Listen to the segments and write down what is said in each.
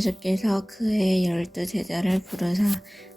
예수께서 그의 열두 제자를 부르사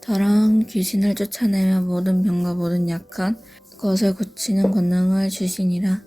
더러운 귀신을 쫓아내며 모든 병과 모든 약한 것을 고치는 권능을 주시니라.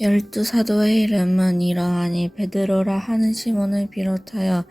열두 사도의 이름은 이러하니 베드로라 하는 시몬을 비롯하여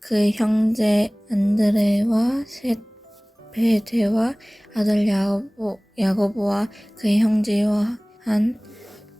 그의 형제 안드레와 셋 베데와 아들 야고보, 야고보와 그의 형제 요한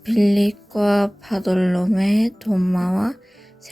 빌립과 바돌로메 도마와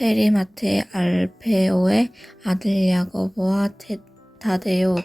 세리마테 알페오의 아들 야고보와 테- 다데오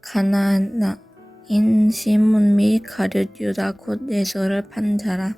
가나나인 시몬 및 가룟 유다 곧 예수를 판 자라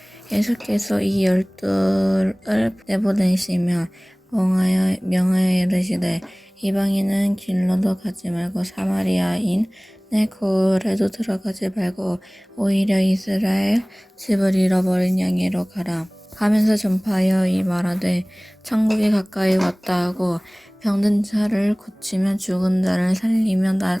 예수께서 이 열두를 내보내시며 명하여 명하여 이르시되 이방인은 길로도 가지 말고 사마리아인 내 거울에도 들어가지 말고 오히려 이스라엘 집을 잃어버린 양이로 가라. 가면서 전파하여 이 말하되 천국이 가까이 왔다 하고 병든 자를 고치며 죽은 자를 살리며 나,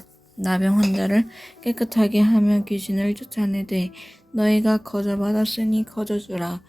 나병 환자를 깨끗하게 하며 귀신을 쫓아내되 너희가 거저 받았으니 거저 주라.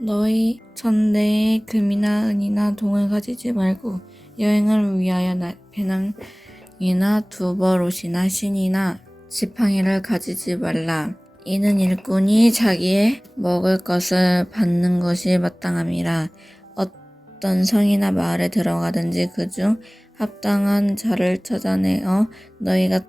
너희 전대에 금이나 은이나 동을 가지지 말고 여행을 위하여 나- 배낭이나 두벌 옷이나 신이나 지팡이를 가지지 말라. 이는 일꾼이 자기의 먹을 것을 받는 것이 마땅함이라. 어떤 성이나 마을에 들어가든지 그중 합당한 자를 찾아내어 너희가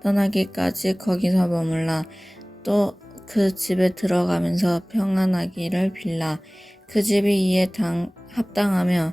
떠나기까지 거기서 머물라. 또 그 집에 들어가면서 평안하기를 빌라. 그 집이 이에 당, 합당하며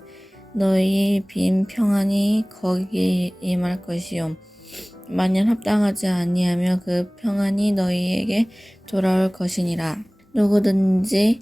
너희 빈 평안이 거기 임할 것이요. 만일 합당하지 아니하며 그 평안이 너희에게 돌아올 것이니라. 누구든지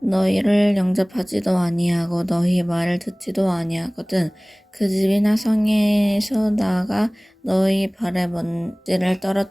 너희를 영접하지도 아니하고 너희 말을 듣지도 아니하거든 그 집이나 성에서 나가 너희 발에 먼지를 떨어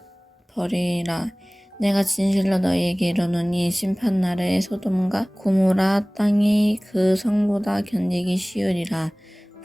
버리라. 내가 진실로 너희에게 이르노니 심판날에 소돔과 고모라 땅이 그 성보다 견디기 쉬우리라.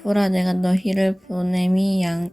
보라 내가 너희를 보냄이 양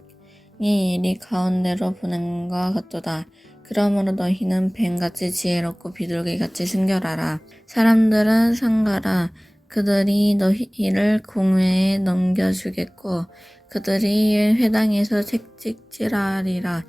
이 이리 가운데로 보낸과 같도다. 그러므로 너희는 뱀같이 지혜롭고 비둘기같이 순결하라. 사람들은 상가라. 그들이 너희를 공회에 넘겨주겠고 그들이 회당에서 책찍질하리라.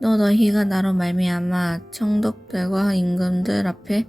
또 너희가 나로 말미암아 청독들과 임금들 앞에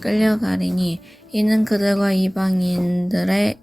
끌려가리니 이는 그들과 이방인들에게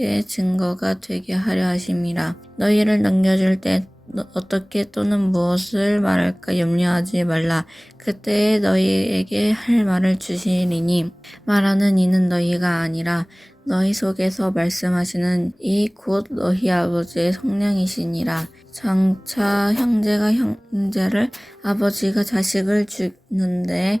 증거가 되게 하려 하심이라 너희를 넘겨줄 때 너- 어떻게 또는 무엇을 말할까 염려하지 말라 그때에 너희에게 할 말을 주시리니 말하는 이는 너희가 아니라 너희 속에서 말씀하시는 이 곧 너희 아버지의 성령이시니라. 장차 형제가 형제를 아버지가 자식을 주는데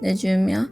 내주며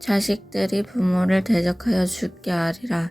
자식들이 부모를 대적하여 죽게 하리라.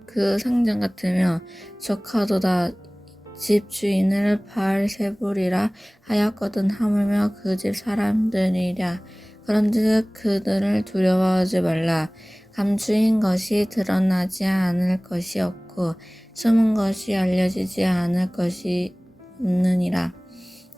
그 상전 같으며 적하도다 집 주인을 바알세불이라 하였거든 하물며 그 집 사람들이랴. 그런즉 그들을 두려워하지 말라. 감추인 것이 드러나지 않을 것이 없고 숨은 것이 알려지지 않을 것이 없느니라.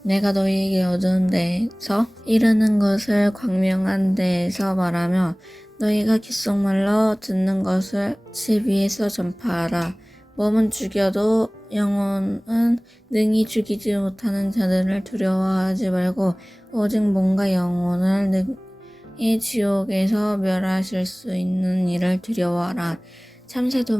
내가 너희에게 어두운 데에서 이르는 것을 광명한 데에서 말하며 너희가 귓속말로 듣는 것을 집 위에서 전파하라. 몸은 죽여도 영혼은 능히 죽이지 못하는 자들을 두려워하지 말고 오직 몸과 영혼을 능히 지옥에서 멸하실 수 있는 일을 두려워하라. 참새 두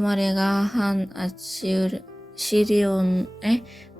마리가 한 아시리온에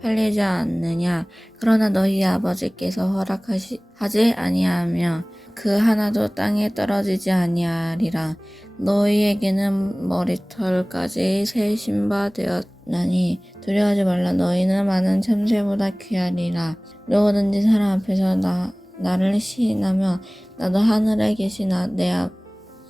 팔리지 않느냐. 그러나 너희 아버지께서 허락하지 아니하며 그 하나도 땅에 떨어지지 아니하리라. 너희에게는 머리털까지 새 신바 되었나니 두려워하지 말라. 너희는 많은 참새보다 귀하리라. 누구든지 사람 앞에서 나, 나를 시인하며 나도 하늘에 아- 내 아-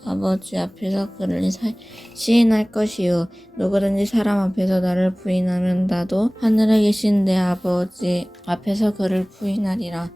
아버지 앞에서 그를 사- 시인할 것이요. 누구든지 사람 앞에서 나를 부인하면 나도 하늘에 계신 내 아버지 앞에서 그를 부인하리라.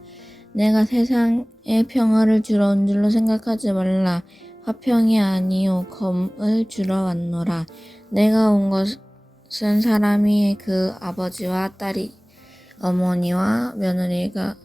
내가 세상에 평화를 주러 온 줄로 생각하지 말라. 화평이 아니요 검을 주러 왔노라. 내가 온 것은 사람이 그 아버지와 딸이 어머니와 며느리가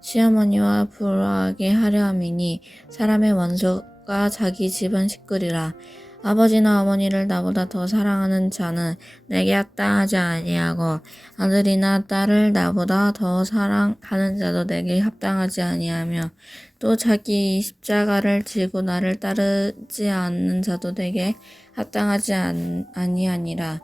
시어머니와 불화하게 하려 함이니 사람의 원수 가 자기 집안 식구리라 아버지나 어머니를 나보다 더 사랑하는 자는 내게 합당하지 아니하고 아들이나 딸을 나보다 더 사랑하는 자도 내게 합당하지 아니하며 또 자기 십자가를 지고 나를 따르지 않는 자도 내게 합당하지 안- 아니하니라.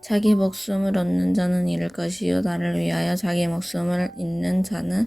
자기 목숨을 얻는 자는 잃을 것이요 나를 위하여 자기 목숨을 잃는 자는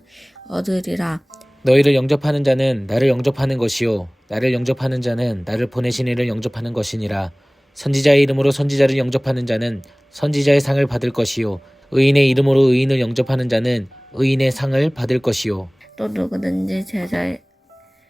얻으리라. 너희를 영접하는 자는 나를 영접하는 것이요 나를 영접하는 자는 나를 보내신 이를 영접하는 것이니라. 선지자의 이름으로 선지자를 영접하는 자는 선지자의 상을 받을 것이요. 의인의 이름으로 의인을 영접하는 자는 의인의 상을 받을 것이요. 또 누구든지 제자의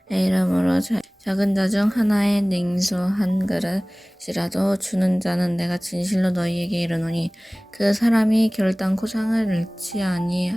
이름으로 자- 작은 자 중 하나의 냉수 한 그릇이라도 주는 자는 내가 진실로 너희에게 이르노니 그 사람이 결단코 상을 잃지 아니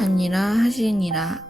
아니라 하시니라